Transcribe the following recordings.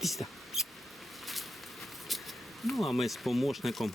Після. Ну, а ми з помощником,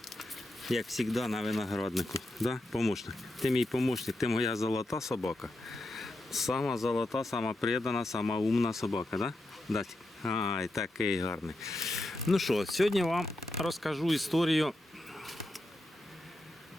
як завжди, на винограднику. Да? Помощник. Ти мій помощник, ти моя золота собака. Сама золота, сама предана, сама умна собака, да? Дать? Ай, такий гарний. Ну що, сьогодні вам розкажу історію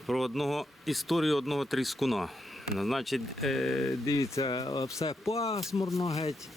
про одного історію одного тріскуна. Значить, е, дивіться, все пасмурно геть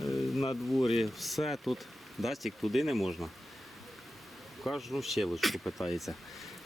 е, на дворі, все тут. Дастік туди не можна. Кожну щелочку питається.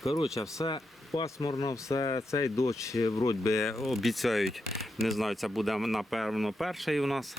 Коротше, все пасмурно, все цей дощ вроді обіцяють. Не знаю, це буде напевно перший у нас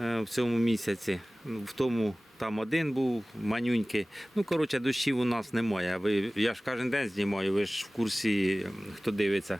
е, в цьому місяці. Ну, В тому там один був манюнький. Ну, коротше, дощів у нас немає. Я ж кожен день знімаю, ви ж в курсі, хто дивиться.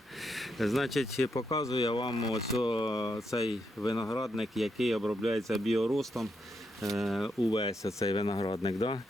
Значить, показую я вам ось цей виноградник, який обробляється біоростом. Е, Увесь цей виноградник. Да?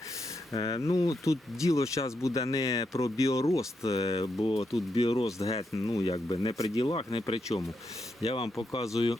Е, Ну, тут діло зараз буде не про біорост, е, бо тут біорост геть ну, якби, не при ділах, не при чому. Я вам показую.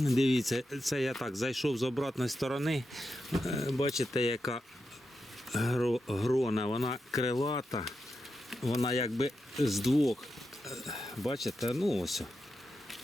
Дивіться, це я так зайшов з обратної сторони. Бачите, яка грона, вона крилата, вона якби з двох. Бачите, ну ось.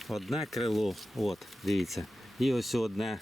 Одне крило, от, дивіться. І ось одне.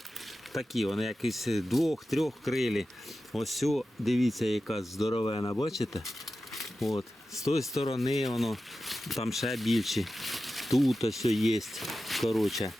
Такі, вони якісь двох-трьох крилі. Ось, о, дивіться, яка здоровена, бачите? От. З тої сторони воно там ще більші. Тут ось є. Коротше.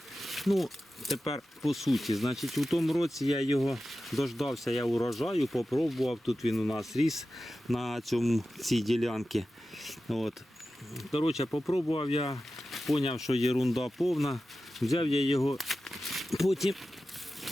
Ну, тепер по суті, значить, у тому році я його дождався, я урожаю, попробував. Тут він у нас ріс на цьому цій ділянці. От. Коротше, попробував я, поняв, що єрунда повна. Взяв я його потім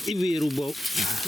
і вирубав.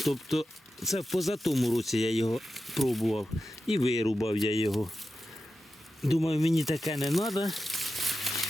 Тобто це позатому році я його пробував і вирубав я його. Думаю, мені таке не треба.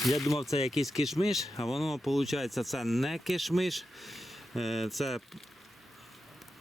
Я думав, це якийсь кишмиш, а воно, виходить, це не кишмиш. Е, Це,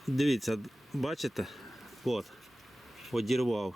дивіться, бачите? От, одірвав.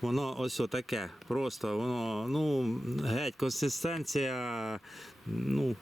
Воно ось таке. Просто воно, ну, геть, консистенція, ну,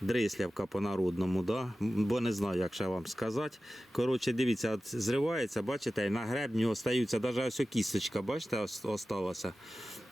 дрислявка по-народному, да? бо не знаю, як ще вам сказати. Коротше, дивіться, зривається, бачите, на гребні остаються, навіть ось кісточка, бачите, ос- осталася.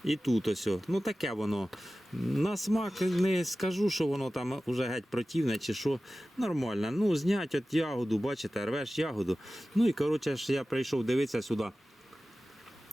І тут ось. Ну таке воно. На смак не скажу, що воно там вже геть противне чи що. Нормально. Ну, знять от ягоду, бачите, рвеш ягоду. Ну і коротше я прийшов дивитися сюди.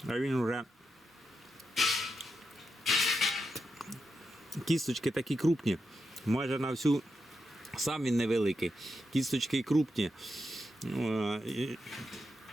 А він вже. Кісточки такі крупні, майже на всю. Сам він невеликий. Кісточки крупні. Е,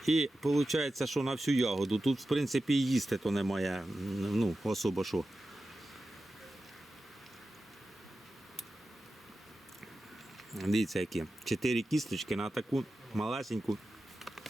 І, виходить, що на всю ягоду. Тут, в принципі, їсти то немає ну, особо що. Дивіться, які. Чотири кісточки на таку малесеньку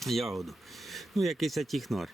ягоду. Ну, якийсь атіхнар.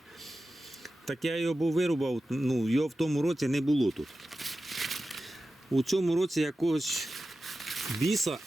Так я його був вирубав, ну, його в тому році не було тут. У цьому році якогось біса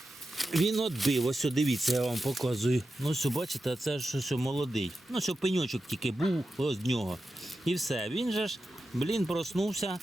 він отбив. Ось, дивіться, я вам показую. Ну, ось, бачите, це ж ось молодий. Ну, що пеньочок тільки був з нього. І все. Він же ж, блін, проснувся.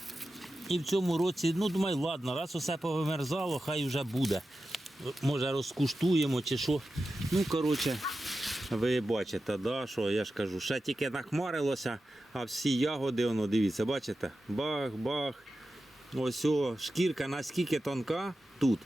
І в цьому році, ну думаю, ладно, раз усе повимерзало, хай вже буде. Може розкуштуємо чи що. Ну, коротше, ви бачите, да, що я ж кажу, ще тільки нахмарилося, а всі ягоди, воно, дивіться, бачите? Бах, бах. Ось о, шкірка наскільки тонка тут.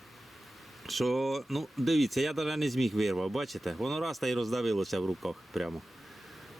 Що, ну, дивіться, я навіть не зміг вирвав, бачите? Воно раз та й роздавилося в руках прямо.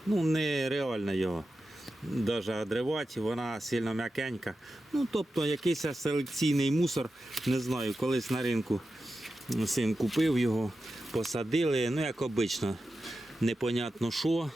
Ну, нереально його. Даже одривати, вона сильно м'якенька. Ну, тобто якийсь селекційний мусор, не знаю, колись на ринку син купив його, посадили, ну як обично, непонятно що.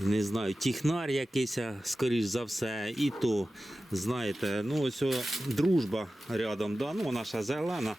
Не знаю, тіхнар якийсь, скоріш за все, і то, знаєте, ну ось о, дружба рядом, да? ну вона зелена.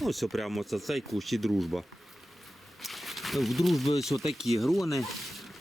Ну, ось о, прямо це цей кущ і дружба. В дружбі ось такі грони.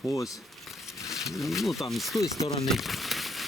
Ось. Ну там з тої сторони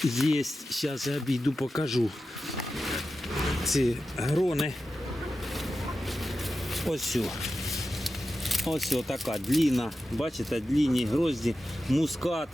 є. Зараз я обійду покажу. Ці грони. Ось. сю. Ось така длінна. Бачите, длінні грозді, мускат.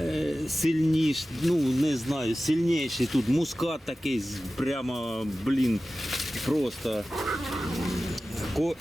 е, Сильніш, ну не знаю, сильніший тут мускат такий, прямо, блін, просто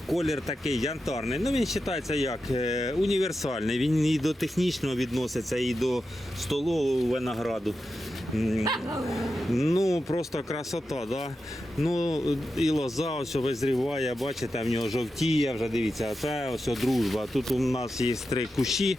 колір такий янтарний. Ну він вважається як е, універсальний. Він і до технічного відноситься, і до столового винограду. Ну, просто красота, да? Ну, і лоза ось визріває, бачите, в нього жовтіє, вже дивіться, це ось дружба. Тут у нас є три кущі.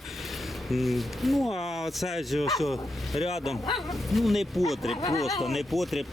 Ну, а це ось рядом, ну не потріб, просто не потріб.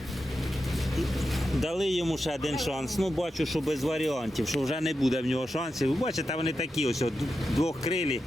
Дали йому ще один шанс. Ну, бачу, що без варіантів, що вже не буде в нього шансів. Бачите, вони такі ось, от, двохкрилі.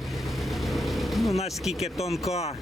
Ну, наскільки тонка.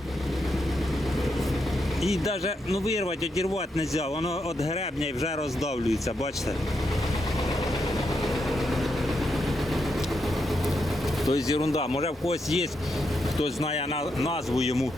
І навіть ну, вирвати, одірвати не можна, воно від гребня і вже роздавлюється, бачите? Тобто ерунда. Може в когось є, хтось знає назву йому,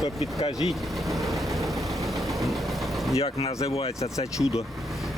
то підкажіть, як називається це чудо.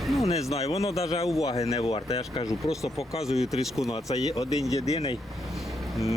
Ну не знаю, воно навіть уваги не варте, я ж кажу, просто показую тріскуна. Це один єдиний.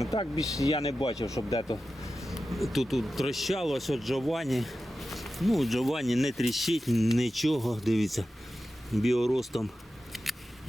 Так більш я не бачив, щоб де-то тут, тут трощалось от Джованні. Ну, Джованні не тріщить, нічого, дивіться, біоростом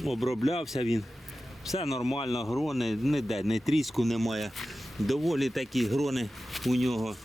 оброблявся він. Все нормально, грони, ніде, не тріску немає. Доволі такі грони у нього.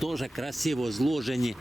Теж красиво зложені.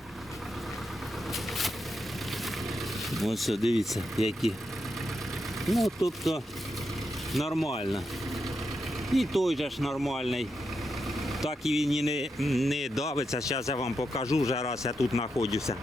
Ось все, дивіться, які. Ну, тобто нормально. І той же ж нормальний. Так і він і не, не давиться. Зараз я вам покажу вже раз я тут знаходжуся.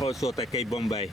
Ось отакий бомбей.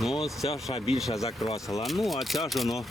Ну, ось ця ще більше закрасила. Ну, а ця ж воно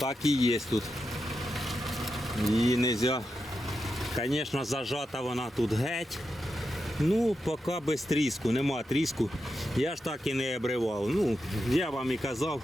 так і є тут. Її не. Звісно, зажата вона тут геть. Ну, поки без тріску, нема тріску. Я ж так і не обривав. Ну, я вам і казав,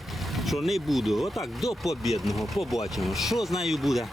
що не буду. Отак до побідного. Побачимо, що з нею буде.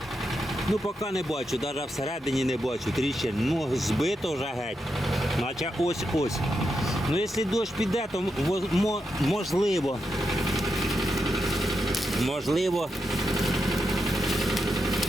Ну, поки не бачу, навіть всередині не бачу тріщин. Ну, збито вже геть. Наче ось ось. Ну, якщо дощ піде, то мо- мо- можливо. Можливо.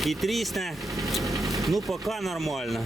І трісне. Ну, поки нормально.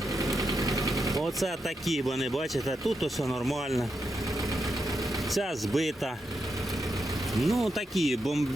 Оце такі вони, бачите, тут усе нормально. Ця збита. Ну, такі бом...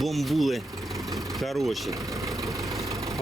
бомбули хороші.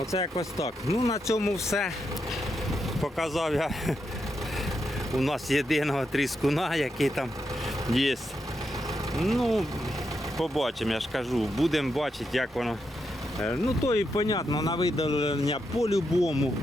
Оце якось так. Ну, на цьому все. Показав я у нас єдиного тріскуна, який там є. Ну, побачимо, я ж кажу, будемо бачити, як воно. Е, Ну, то і понятно, на видалення по-любому.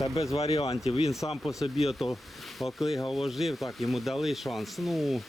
Це без варіантів. Він сам по собі ото оклигав ожив, так йому дали шанс. Ну,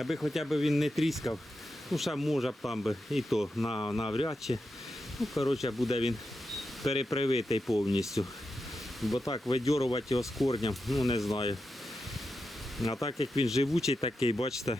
аби хоча б він не тріскав, ну ще може б там би і то на, навряд чи. Ну, коротше, буде він перепривитий повністю. Бо так видьорувати його з корнем, ну не знаю. А так як він живучий такий, бачите,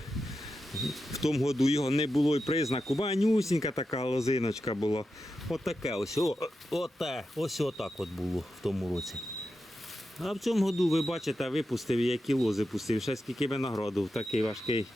в тому году його не було і признаку. Манюсінька така лозиночка була. От таке ось. О, оте, ось отак от було в тому році. А в цьому году ви бачите, випустив, які лози пустив. Ще скільки винограду в такий важкий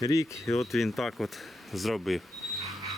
рік. І от він так от зробив.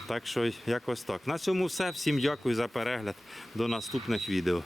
Так що якось так. На цьому все. Всім дякую за перегляд. До наступних відео.